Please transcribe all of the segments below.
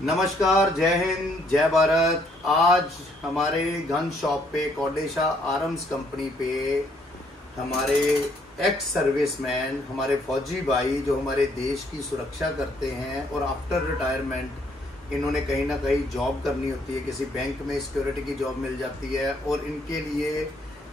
नमस्कार, जय हिंद, जय भारत। आज हमारे गन शॉप पे, कोडेशा आर्म्स कंपनी पे हमारे एक्स सर्विसमैन हमारे फौजी भाई जो हमारे देश की सुरक्षा करते हैं और आफ्टर रिटायरमेंट इन्होंने कहीं ना कहीं जॉब करनी होती है। किसी बैंक में सिक्योरिटी की जॉब मिल जाती है और इनके लिए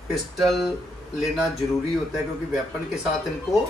पिस्टल लेना ज़रूरी होता है क्योंकि वेपन के साथ इनको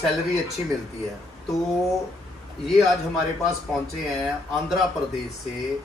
सैलरी अच्छी मिलती है। तो ये आज हमारे पास पहुँचे हैं आंध्र प्रदेश से।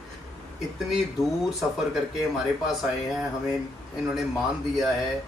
इतनी दूर सफ़र करके हमारे पास आए हैं, हमें इन्होंने मान दिया है।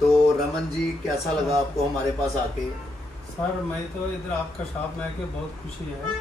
तो रमन जी, कैसा लगा आपको हमारे पास आके? सर, मैं तो इधर आपका शॉप में आके बहुत खुशी है।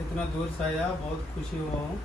इतना दूर से आया, बहुत खुशी हुआ हूँ।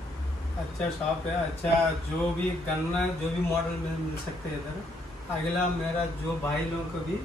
अच्छा शॉप है अच्छा जो भी गन्ना, जो भी मॉडल मिल सकते हैं इधर। अगला मेरा जो भाई लोगों को भी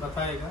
बताएगा।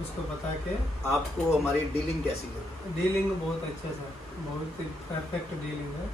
उसको बता के। आपको हमारी डीलिंग कैसी लगी? डीलिंग बहुत अच्छा सर बहुत ही परफेक्ट डीलिंग है।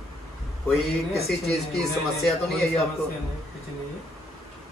कोई किसी चीज़ की समस्या तो नहीं है आपको? नहीं, कुछ नहीं है।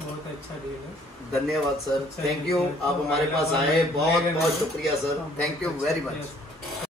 बहुत अच्छा डील है। धन्यवाद सर थैंक यू अच्छा, आप हमारे अच्छा, पास आए बहुत बहुत शुक्रिया sir. Thank you very much